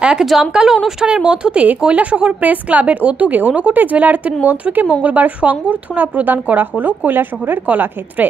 এক জমকালো অনুষ্ঠানের মধ্য দিয়ে কৈলাসহর প্রেস ক্লাবের উদ্যোগে অনুকোটে জেলার তিন মন্ত্রীকে মঙ্গলবার সংবর্ধনা প্রদান করা হলো কৈলাসহরের কলাক্ষেত্রে।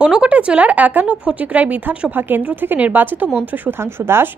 অনুকোটে জেলার একান্ন ফটিকরাই বিধানসভা কেন্দ্র থেকে নির্বাচিত মন্ত্রী সুধাংশু দাস,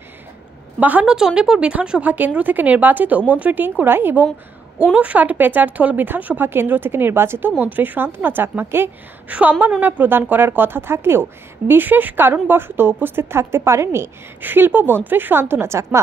বাহান্ন চণ্ডীপুর বিধানসভা কেন্দ্র থেকে নির্বাচিত মন্ত্রী টিঙ্কু রায় এবং উনষাট পেচারথল বিধানসভা কেন্দ্র থেকে নির্বাচিত মন্ত্রী শান্তনা চাকমাকে সম্মাননা প্রদান করার কথা থাকলেও বিশেষ কারণবশত উপস্থিত থাকতে পারেননি শিল্পমন্ত্রী শান্তনা চাকমা।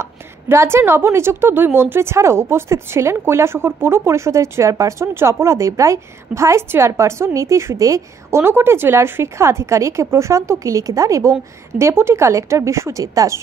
রাজ্যের নবনিযুক্ত দুই মন্ত্রী ছাড়াও উপস্থিত ছিলেন কৈলাসহর পুর পরিষদের chairperson Chapala Debroy, vice chairperson Nitish De Unakoti জেলার শিক্ষা আধিকারিক প্রশান্ত কিলিকিদার এবং ডেপুটি কালেক্টর বিশ্বজিৎ দাস।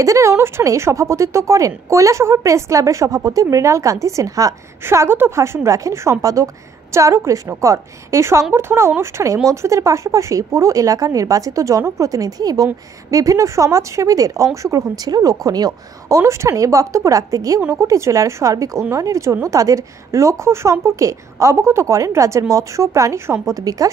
এদিনের অনুষ্ঠানে সভাপতিত্ব করেন কৈলাসহর প্রেস ক্লাবের সভাপতি মৃণাল কান্তি সিনহা। স্বাগত ভাষণ রাখেন সম্পাদক চারুকৃষ্ণ কর। এই সংবর্ধনা অনুষ্ঠানে মন্ত্রীদের পাশাপাশি পুরো এলাকার নির্বাচিত জনপ্রতিনিধি এবং বিভিন্ন সমাজসেবীদের অংশগ্রহণ ছিল লক্ষণীয়। অনুষ্ঠানে বক্তব্য রাখতে গিয়ে ঊনকোটি জেলার সার্বিক উন্নয়নের জন্য তাদের লক্ষ্য সম্পর্কে অবগত করেন রাজ্যের মৎস্য, প্রাণী সম্পদ বিকাশ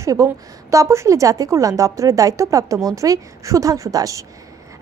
এবং তপশিলি জাতি কল্যাণ দপ্তরের দায়িত্বপ্রাপ্ত মন্ত্রী সুধাংশু দাস।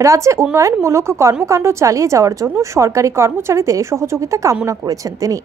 রাজ্যে উন্নয়নমূলক কর্মকাণ্ড চালিয়ে যাওয়ার জন্য সরকারি কর্মচারীদের সহযোগিতা কামনা করেছেন তিনি।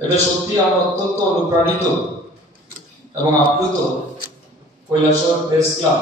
এটা সত্যি আমরা অত্যন্ত অনুপ্রাণিত এবং আপ্লুত কৈলাসহর প্রেস ক্লাব,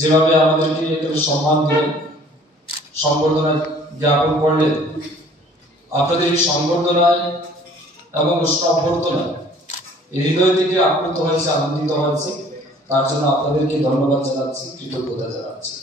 যেভাবে আমাদেরকে এখানে সম্মান দিলেন সম্বর্ধনা জ্ঞাপন করলেন। আপনাদের এই সম্বর্ধনায় এবং অভ্যর্থনায় হৃদয় থেকে আপ্লুত হয়েছে, আনন্দিত হয়েছে। তার জন্য আপনাদেরকে ধন্যবাদ জানাচ্ছি, কৃতজ্ঞতা জানাচ্ছি।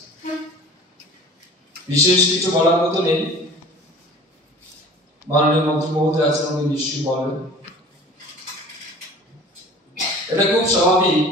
বিশেষ কিছু বলার মতো নেই। মাননীয় মন্ত্রী মহোদয় আছেন উনি নিশ্চয়ই বলবেন এটা খুব স্বাভাবিক।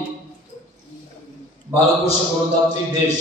ভারতবর্ষ গণতান্ত্রিক দেশ।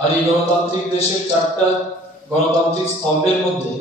আর এই গণতান্ত্রিক দেশের চারটা গণতান্ত্রিক স্তম্ভের মধ্যে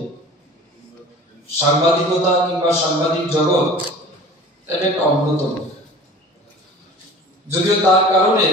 সাংবাদিকতা কিংবা সাংবাদিক জগৎ, এটা একটা অন্যতম। যদিও তার কারণে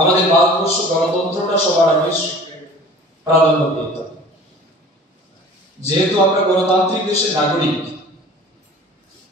আমাদের ভারতবর্ষ গণতন্ত্রটা সবার আগে প্রাধান্য পেত। যেহেতু আমরা গণতান্ত্রিক দেশের নাগরিক,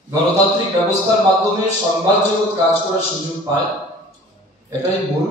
গণতান্ত্রিক ব্যবস্থার মাধ্যমে সংবাদ জগৎ কাজ করার সুযোগ পায়, এটাই মূল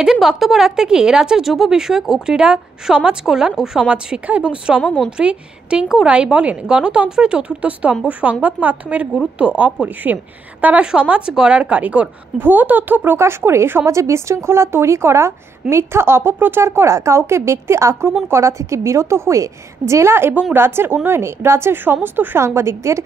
এদিন বক্তব্য রাখতে গিয়ে রাজ্যের যুব বিষয়ক ও ক্রীড়া, সমাজ কল্যাণ ও সমাজ শিক্ষা এবং শ্রম মন্ত্রী টিঙ্কু রায় বলেন, গণতন্ত্রের চতুর্থ স্তম্ভ সংবাদ মাধ্যমের গুরুত্ব অপরিসীম। তারা সমাজ গড়ার কারিগর। ভুয়ো তথ্য প্রকাশ করে সমাজে বিশৃঙ্খলা তৈরি করা, মিথ্যা অপপ্রচার করা, কাউকে ব্যক্তি আক্রমণ করা থেকে বিরত হয়ে জেলা এবং রাজ্যের উন্নয়নে রাজ্যের সমস্ত সাংবাদিকদের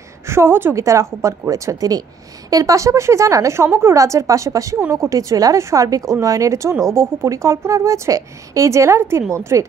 সহযোগিতার আহ্বান করেছেন তিনি। এর পাশাপাশি জানান, সমগ্র রাজ্যের পাশাপাশি ঊনকোটি জেলার সার্বিক উন্নয়নের জন্য বহু পরিকল্পনা রয়েছে। এই জেলার তিন মন্ত্রীর।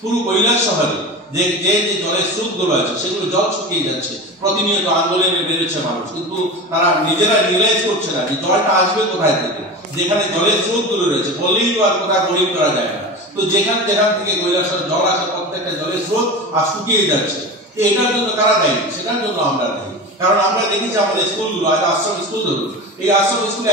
পুরো কৈলাস শহরে যে যে যে জলের স্রোতগুলো আছে, সেগুলো জল শুকিয়ে যাচ্ছে। প্রতিনিয়ত আন্দোলনে বেরোচ্ছে মানুষ। কিন্তু তারা নিজেরা রিয়েলাইজ করছে না যে জলটা আসবে কোথায় থেকে। যেখানে জলের স্রোতগুলো রয়েছে তো আর কোথায় বোরিং করা যায় না। তো যেখান যেখান থেকে কৈলাসের জল আসে, প্রত্যেকটা জলের স্রোত আর শুকিয়ে যাচ্ছে। এটার জন্য কারা দায়ী? সেটার জন্য আমরা দায়ী। কারণ আমরা দেখি যে আমাদের স্কুলগুলো আজ আশ্রম স্কুল ধরুন এই আশ্রম স্কুল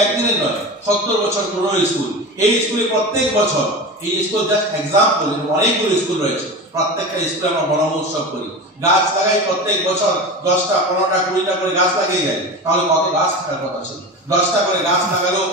একদিনের নয়, সত্তর বছর পুরনো স্কুল। এই স্কুলে প্রত্যেক বছর, এই স্কুল জাস্ট এক্সাম্পল অনেকগুলো স্কুল রয়েছে। প্রত্যেকটা স্কুলে আমরা বড় উৎসব করি। গাছ লাগাই প্রত্যেক বছর দশটা, পনেরোটা, কুড়িটা করে গাছ লাগিয়ে যায় তাহলে কত গাছ থাকার কথা ছিল? দশটা করে গাছ লাগালেও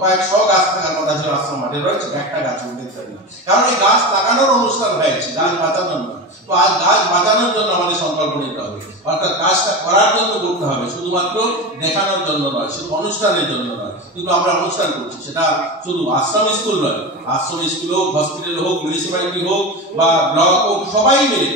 কয়েকশো গাছ থাকার কথা ছিল আশ্রম মাঠে। রয়েছে একটা গাছ উঠতে পারি কারণ এই গাছ লাগানোর অনুষ্ঠান হয়েছে, গাছ বাঁচানোর নয় তো আজ গাছ বাঁচানোর জন্য আমাদের সংকল্প নিতে হবে। অর্থাৎ কাজটা করার জন্য করতে হবে, শুধুমাত্র দেখানোর জন্য নয়, শুধু অনুষ্ঠানের জন্য নয়। কিন্তু আমরা অনুষ্ঠান করছি, সেটা শুধু আশ্রম স্কুল নয়। আশ্রম স্কুল হোক হসপিটাল হোক মিউনিসিপ্যালিটি হোক, বা ব্লক হোক, সবাই মিলে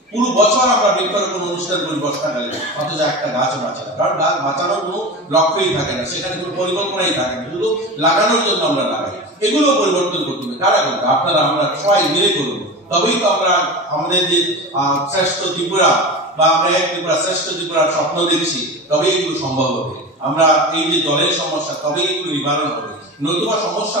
পুরো বছর আমরা বৃক্ষরোপণ অনুষ্ঠান করি বর্ষাকালে। অথচ একটা গাছ বাঁচে না। কারণ গাছ বাঁচানোর কোনো লক্ষ্যই থাকে না। সেখানে কোনো পরিকল্পনাই থাকে না। শুধু লাগানোর জন্য আমরা লাগাই। এগুলো পরিবর্তন করতে হবে। কারা করবে? আপনারা, আমরা সবাই মিলে করব। তবেই তো আমরা আমাদের যে শ্রেষ্ঠ ত্রিপুরা বা আমরা এক ত্রিপুরা, শ্রেষ্ঠ ত্রিপুরার স্বপ্ন দেখছি, তবেই এগুলো সম্ভব হবে। আমরা এই যে জলের সমস্যা, তবেই এগুলো নিবারণ হবে। নতুবা সমস্যা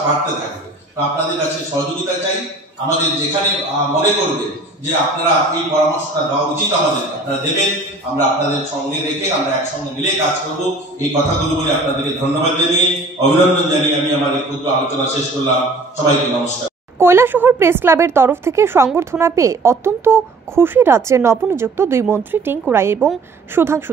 বাড়তে থাকবে। তো আপনাদের কাছে সহযোগিতা চাই। আমাদের যেখানে মনে করবে যে আপনারা এই পরামর্শটা দেওয়া উচিত আমাদের। আপনারা দেবেন, আমরা আপনাদের সঙ্গে রেখে আমরা একসঙ্গে মিলে কাজ করব। এই কথাগুলো বলে আপনাদেরকে ধন্যবাদ জানিয়ে অভিনন্দন জানিয়ে আমি আমার ক্ষুদ্র আলোচনা শেষ করলাম। সবাইকে নমস্কার। কৈলাসহর প্রেস ক্লাবের তরফ থেকে সংবর্ধনা পেয়ে অত্যন্ত খুশি রাজ্যের নবনিযুক্ত দুই মন্ত্রী টিঙ্কু রায় এবং সুধাংশু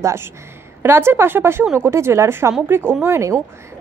দাস। রাজ্যের পাশাপাশি ঊনকোটি জেলার সামগ্রিক উন্নয়নেও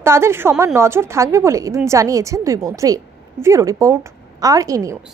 তাদের সমান নজর থাকবে বলে এদিন জানিয়েছেন দুই মন্ত্রী। Bureau report R E news.